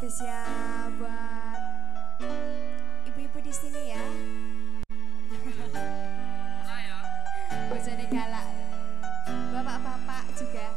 spesial buat ibu-ibu di sini ya. Bojone galak. Bapak-bapak juga.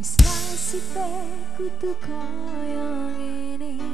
Wis nasibe kudu koyo ngene. ini,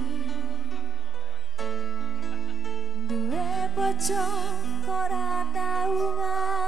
dua ora tau ngerti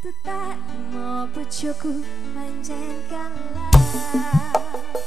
tetap mau pucuku manjain kalah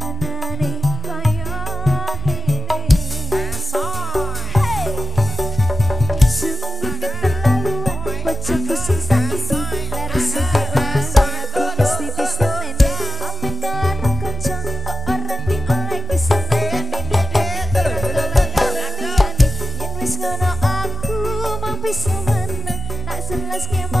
las que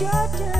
your turn.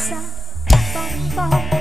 cabeza, pom, pom.